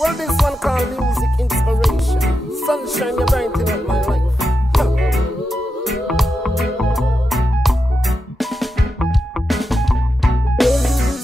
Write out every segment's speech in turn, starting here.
Well, this one called music inspiration. Sunshine, you're brightening up my life.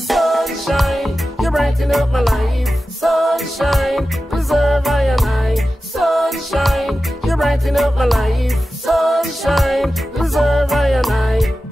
Sunshine, you're brightening up my life. Sunshine, preserve I and. Sunshine, you're brightening up my life. Sunshine, preserve I and.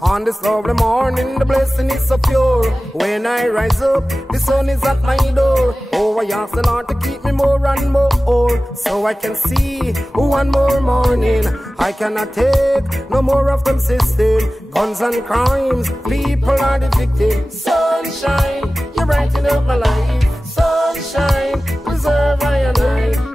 On this lovely morning, the blessing is so pure. When I rise up, the sun is at my door. I ask the Lord to keep me more and more, old. so I can see one more morning. I cannot take no more of them system. Guns and crimes, people are the victims. Sunshine, you brighten up my life. Sunshine, preserve and I.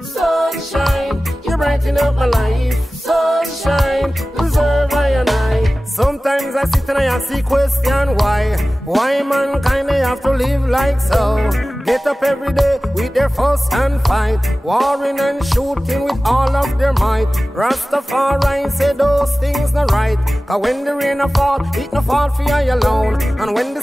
Sunshine, you brighten up my life. Sunshine, preserve and I. Sometimes I sit and I see question why. Why mankind they have to live like so? Get up every day with their fuss and fight. Warring and shooting with all of their might. Rastafari say those things not right. Cause when the rain a fall, it no fall for you alone. And when the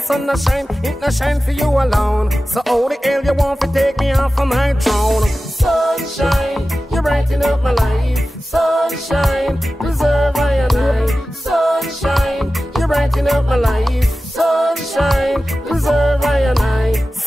sun a shine, it no shine for you alone. So how the hell you want to take me off of my throne? Sunshine, you brighten up my life. Sunshine, preserve and I. Sunshine, you brighten up my life.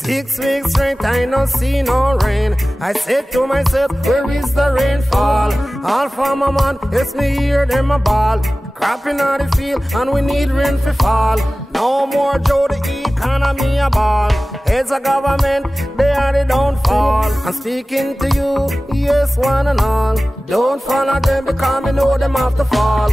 Six weeks straight, I no see no rain. I said to myself, where is the rainfall? All for my man, it's me here, them a ball. Crapping on the field, and we need rain for fall. No more Joe, the economy a ball. Heads of government, they are the downfall. I'm speaking to you, yes, one and all. Don't follow them because me know them to fall.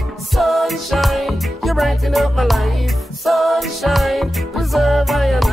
Sunshine, you're brighten up my life. Sunshine, preserve and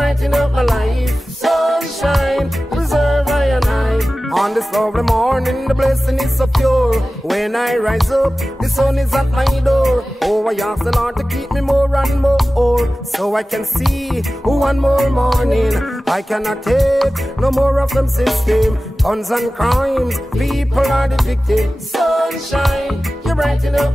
I. Sunshine, you brighten up my life. Sunshine, preserve I and I. On this lovely morning, the blessing is so pure. When I rise up, the sun is at my door. Oh, I ask the Lord to keep me more and more, so I can see one more morning. I cannot take no more of them system. Guns and crimes, people are the victims. Sunshine, you're brighten up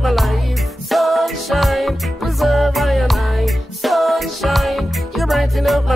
my life.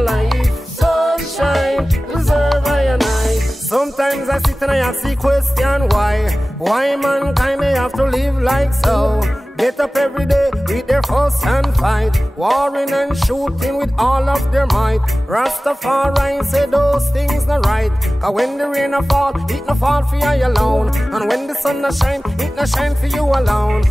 Life. Sunshine, preserve I and I. Sometimes I sit and I ask the question why. Why mankind they have to live like so? Get up every day with their fuss and fight. Warring and shooting with all of their might. Rastafari say those things not right. Cause when the rain a fall, it no fall for you alone. And when the sun a shine, it no shine for you alone.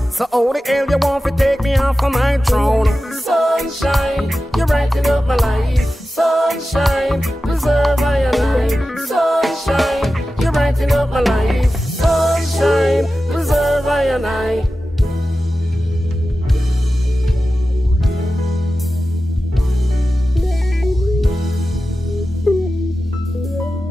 So all the hell you want to take me off of my throne? Sunshine,